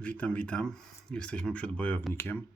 Witam, witam. Jesteśmy przed bojownikiem.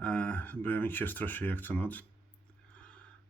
E, Bojownik się stroszy jak co noc.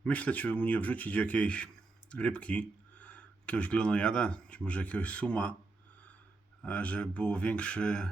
Myślę, czy mu nie wrzucić jakiejś rybki, jakiegoś glonojada, czy może jakiegoś suma, e, żeby było większy,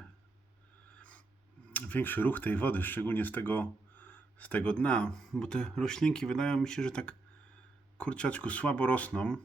większy ruch tej wody, szczególnie z tego, z tego dna, bo te roślinki wydają mi się, że tak kurczaczku słabo rosną.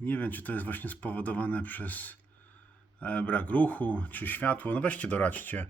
Nie wiem, czy to jest właśnie spowodowane przez brak ruchu, czy światło. No weźcie doradźcie,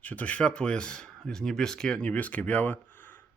czy to światło jest, jest niebieskie, niebieskie, białe,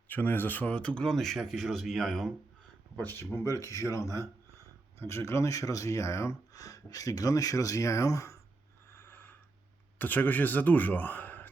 czy ono jest słabe. Tu glony się jakieś rozwijają. Popatrzcie, bąbelki zielone. Także glony się rozwijają. Jeśli glony się rozwijają, to czegoś jest za dużo.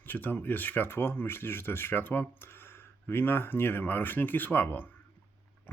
Czy tam jest światło? Myślisz, że to jest światło? Wina? Nie wiem, a roślinki słabo.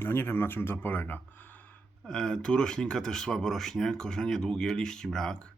No nie wiem, na czym to polega. E, tu roślinka też słabo rośnie, korzenie długie, liści brak.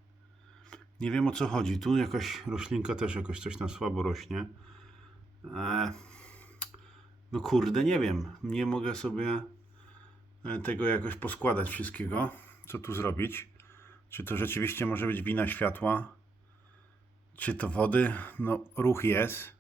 Nie wiem o co chodzi. Tu jakaś roślinka też jakoś coś tam słabo rośnie. E, no kurde, nie wiem. Nie mogę sobie e, tego jakoś poskładać wszystkiego. Co tu zrobić? Czy to rzeczywiście może być wina światła? Czy to wody? No ruch jest.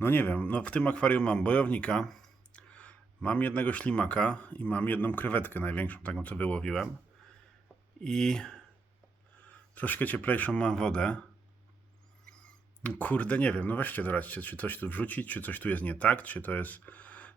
No nie wiem. No w tym akwarium mam bojownika. Mam jednego ślimaka i mam jedną krewetkę największą, taką co wyłowiłem. I troszkę cieplejszą mam wodę. Kurde, nie wiem, no weźcie doradźcie, czy coś tu wrzucić, czy coś tu jest nie tak, czy to jest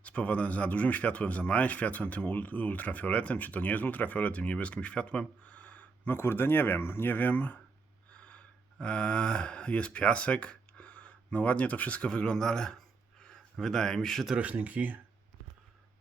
spowodowane za dużym światłem, za małym światłem, tym ul- ultrafioletem, czy to nie jest ultrafiolet, tym niebieskim światłem. No kurde, nie wiem, nie wiem. Eee, jest piasek. No ładnie to wszystko wygląda, ale wydaje mi się, że te roślinki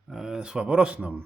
e, słabo rosną.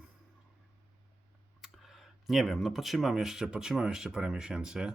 Nie wiem, no potrzymam jeszcze, potrzymam jeszcze parę miesięcy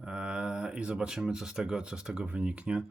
e, i zobaczymy, co z, tego, co z tego wyniknie.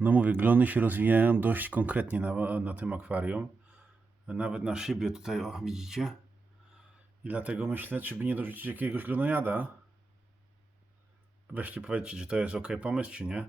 No mówię, glony się rozwijają dość konkretnie na, na tym akwarium. Nawet na szybie tutaj, o, widzicie? I dlatego myślę, czy by nie dorzucić jakiegoś glonojada. Weźcie powiedzcie, czy to jest ok pomysł, czy nie.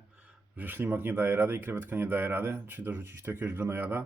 Że ślimak nie daje rady i krewetka nie daje rady. Czy dorzucić tu jakiegoś glonojada?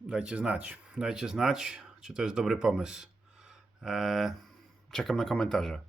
Dajcie znać. Dajcie znać, czy to jest dobry pomysł. E, czekam na komentarze.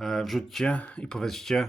E, wrzućcie i powiedzcie,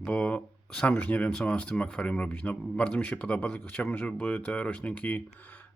bo sam już nie wiem, co mam z tym akwarium robić. No, bardzo mi się podoba, tylko chciałbym, żeby były te roślinki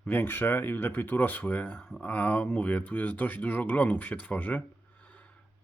większe i lepiej tu rosły. A mówię, tu jest dość dużo glonów się tworzy.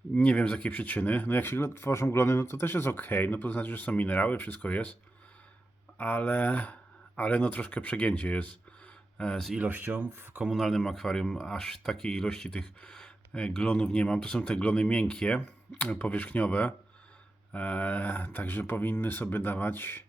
Nie wiem z jakiej przyczyny. No jak się tworzą glony, no to też jest ok. No to znaczy, że są minerały, wszystko jest. Ale, ale no troszkę przegięcie jest e, z ilością. W komunalnym akwarium aż takiej ilości tych glonów nie mam. To są te glony miękkie, e, powierzchniowe. E, także powinny sobie dawać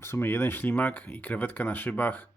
w sumie jeden ślimak i krewetka na szybach.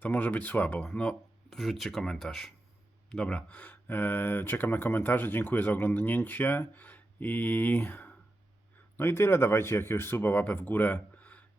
To może być słabo. No, rzućcie komentarz. Dobra. E, czekam na komentarze. Dziękuję za oglądnięcie. I no i tyle. Dawajcie jakiegoś suba, łapę w górę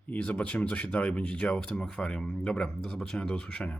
i zobaczymy, co się dalej będzie działo w tym akwarium. Dobra, do zobaczenia, do usłyszenia.